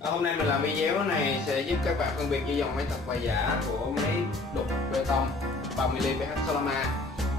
À, hôm nay mình làm video này sẽ giúp các bạn phân biệt giữa dòng máy thật và giả của máy đục bê tông 30mm PH Salama.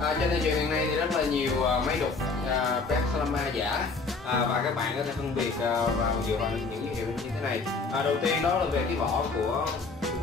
À, Trên thị trường hiện nay thì rất là nhiều à, máy đục à, PH Salama giả. À, và các bạn có thể phân biệt à, vào dựa vào những dấu hiệu như thế này. À, Đầu tiên đó là về cái vỏ của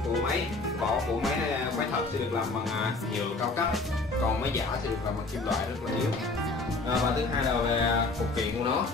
của máy vỏ của máy quay máy thật sẽ được làm bằng à, nhựa cao cấp còn máy giả sẽ được làm bằng kim loại rất là yếu. À, và thứ hai là về phụ kiện của nó.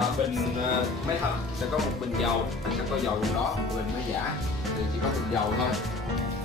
À, bình à, máy thật sẽ có một bình dầu sẽ có dầu trong đó bình máy giả thì chỉ có bình dầu thôi.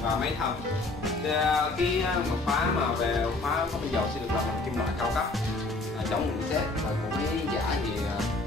Và máy thật à, cái à, mật khóa mà về khóa có bình dầu sẽ được làm bằng kim loại cao cấp. À, chống bị xét và còn máy giả thì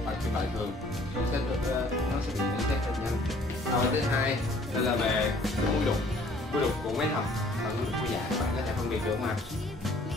bằng kim loại thường. Sẽ được nó sẽ bị nhận xét rất nhanh. Và thứ hai đây là về mũi đục mũi đục của máy thật và mũi đục của giả các bạn có thể phân biệt được mà.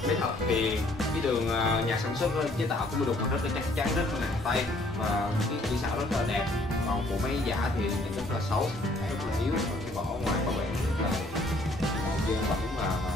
Máy thật thì cái đường à, nhà sản xuất chế tạo của đục rất là chắc chắn rất là nặng tay và cái kỹ xảo rất là đẹp. Còn của máy giả thì nhìn rất là xấu rất là yếu khi bỏ ngoài bảo vệ rất là dương bẩn và và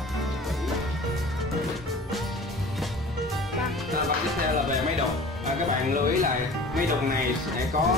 vâng, à, và tiếp theo là về máy đục. À, các bạn lưu ý là máy đục này sẽ có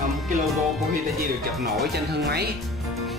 Ờ, một cái logo của Hitachi được chụp nổi trên thân máy.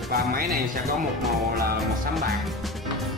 Và máy này sẽ có một màu là màu xám bạc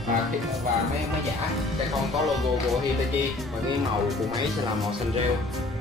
và khi và máy máy giả sẽ không có logo của Hitachi. Và cái màu của máy sẽ là màu xanh rêu.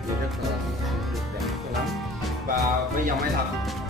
Nên rất là đẹp cho lắm và bây giờ máy thật,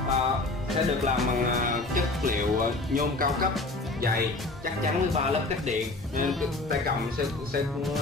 và sẽ được làm bằng à, chất liệu à, nhôm cao cấp dày chắc chắn với ba lớp cách điện. Nên tay cầm sẽ sẽ uh,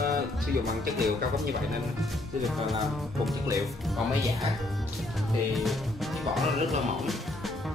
sử dụng bằng chất liệu cao cấp như vậy nên sẽ được là cùng chất liệu. Còn máy giả thì cái vỏ nó rất là mỏng.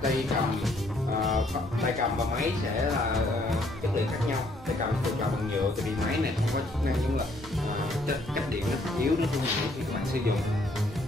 Tay cầm uh, tay cầm và máy sẽ là uh, chất liệu khác nhau. Tay cầm được làm bằng nhựa thì máy này không có chức năng giống là uh, cách điện rất yếu nó không khi các bạn sử dụng.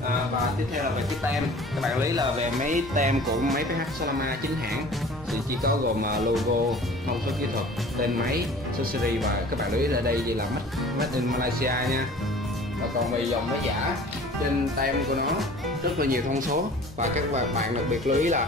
À, và tiếp theo là về cái tem. Các bạn lấy là về mấy tem của máy PH Solama chính hãng thì chỉ có gồm à, logo thông số kỹ thuật tên máy số series và các bạn lưu ý là đây chỉ là made in Malaysia nha. Và còn về dòng máy giả trên tem của nó rất là nhiều thông số. Và các bạn đặc biệt lưu ý là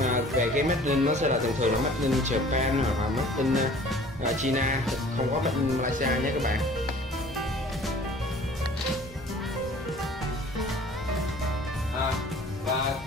à, về cái made in nó sẽ là thường thường là made in Japan hoặc là made in uh, China không có made in Malaysia nhé các bạn.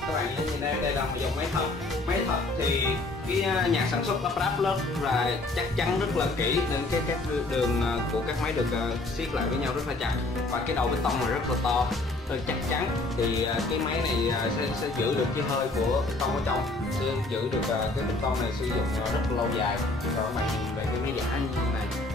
Các bạn nhìn đây đây là một dòng máy thật máy thật thì cái à, nhà sản xuất lắp ráp rất là chắc chắn rất là kỹ nên cái các đường à, của các máy được à, siết lại với nhau rất là chặt. Và cái đầu bê tông là rất là to. Rất chắc chắn thì cái máy này sẽ, sẽ giữ được cái hơi của bê tông ở trong. Sẽ giữ được cái bê tông này sử dụng rất lâu dài. Rồi bạn nhìn về cái máy giả như thế này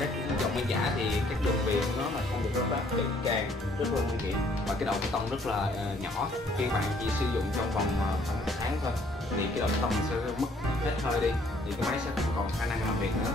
các dòng máy giả thì các đường viền nó mà không được lắp ráp kỹ càng rất là nguy hiểm. Và cái đầu bê tông rất là uh, nhỏ. Khi bạn chỉ sử dụng trong vòng ờ, khoảng một tháng thôi thì cái đầu bê tông sẽ mất hết hơi đi thì cái máy sẽ không còn khả năng làm việc nữa.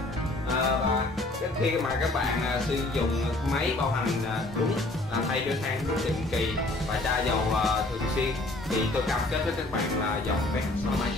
À, và khi mà các bạn uh, sử dụng máy bảo hành uh, đúng là thay cho sang đúng định kỳ và tra dầu uh, thường xuyên thì tôi cam kết với các bạn là dòng VX65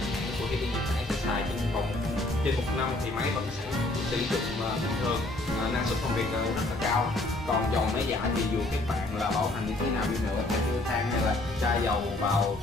trên một năm thì máy vẫn sẽ sử dụng uh, bình thường. Uh, năng suất công việc uh, rất là cao. Còn dòng máy giả thì dù các bạn là bảo hành như thế nào đi nữa phải đưa than hay là tra dầu vào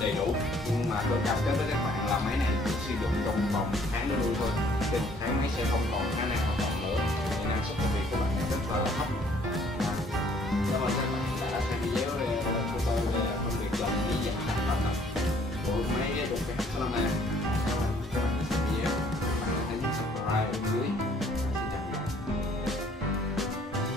đầy đủ. Nhưng mà tôi cam kết với các bạn là máy này